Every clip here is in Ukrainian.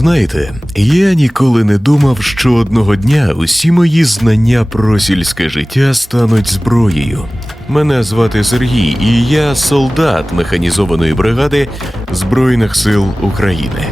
Знаєте, я ніколи не думав, що одного дня усі мої знання про сільське життя стануть зброєю. Мене звати Сергій, і я солдат механізованої бригади Збройних сил України.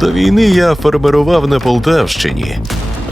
До війни я фермерував на Полтавщині,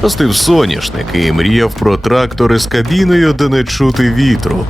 ростив соняшник і мріяв про трактори з кабіною, де не чути вітру.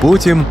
Потім,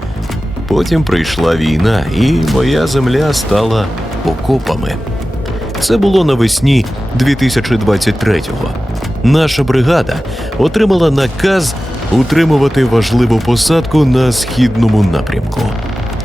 потім прийшла війна, і моя земля стала окопами. Це було навесні 2023-го. Наша бригада отримала наказ утримувати важливу посадку на східному напрямку.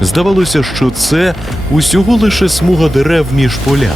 Здавалося, що це усього лише смуга дерев між полями,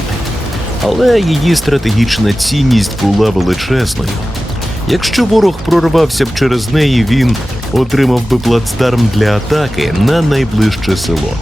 але її стратегічна цінність була величезною. Якщо ворог прорвався б через неї, він отримав би плацдарм для атаки на найближче село.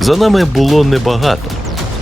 За нами було небагато,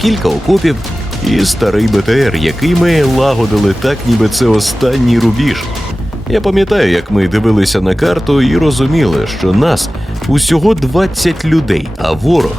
кілька окопів і старий БТР, який ми лагодили так, ніби це останній рубіж. Я пам'ятаю, як ми дивилися на карту і розуміли, що нас усього 20 людей, а ворог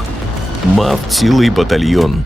мав цілий батальйон.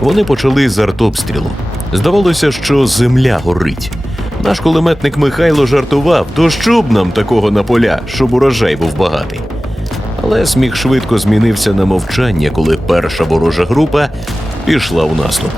Вони почали з артобстрілу. Здавалося, що земля горить. Наш кулеметник Михайло жартував, то що б нам такого на поля, щоб урожай був багатий. Але сміх швидко змінився на мовчання, коли перша ворожа група пішла у наступ.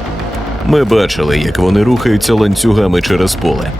Ми бачили, як вони рухаються ланцюгами через поле.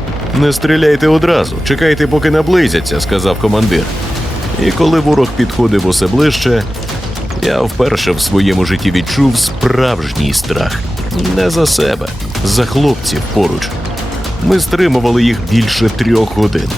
Не стріляйте одразу, чекайте, поки наблизяться, сказав командир. І коли ворог підходив усе ближче, я вперше в своєму житті відчув справжній страх. Не за себе, за хлопців поруч. Ми стримували їх більше трьох годин.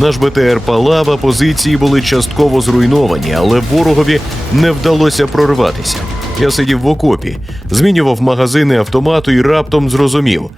Наш БТР палав, а позиції були частково зруйновані, але ворогові не вдалося прорватися. Я сидів в окопі, змінював магазини автомату і раптом зрозумів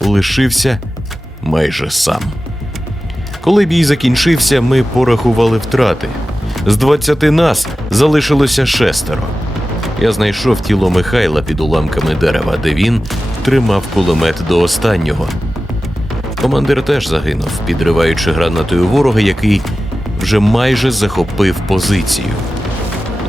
лишився майже сам. Коли бій закінчився, ми порахували втрати. З 20 нас залишилося шестеро. Я знайшов тіло Михайла під уламками дерева, де він тримав кулемет до останнього. Командир теж загинув, підриваючи гранатою ворога, який вже майже захопив позицію.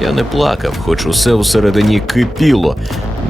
Я не плакав, хоч усе всередині кипіло.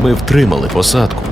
Ми втримали посадку.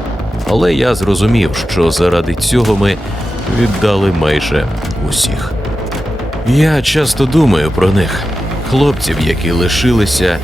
Але я зрозумів, що заради цього ми віддали майже усіх. Я часто думаю про них, хлопців, які лишилися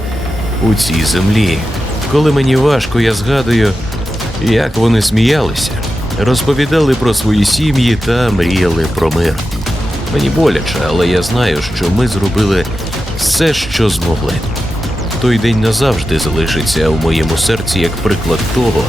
у цій землі. Коли мені важко, я згадую, як вони сміялися, розповідали про свої сім'ї та мріяли про мир. Мені боляче, але я знаю, що ми зробили все, що змогли. Той день назавжди залишиться у моєму серці як приклад того,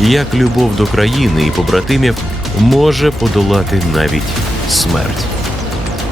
як любов до країни і побратимів може подолати навіть смерть.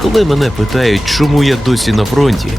Коли мене питають, чому я досі на фронті,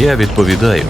я відповідаю,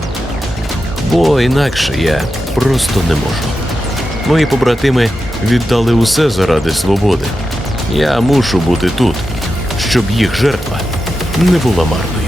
бо інакше я просто не можу. Мої побратими віддали усе заради свободи. Я мушу бути тут, щоб їх жертва не була марною.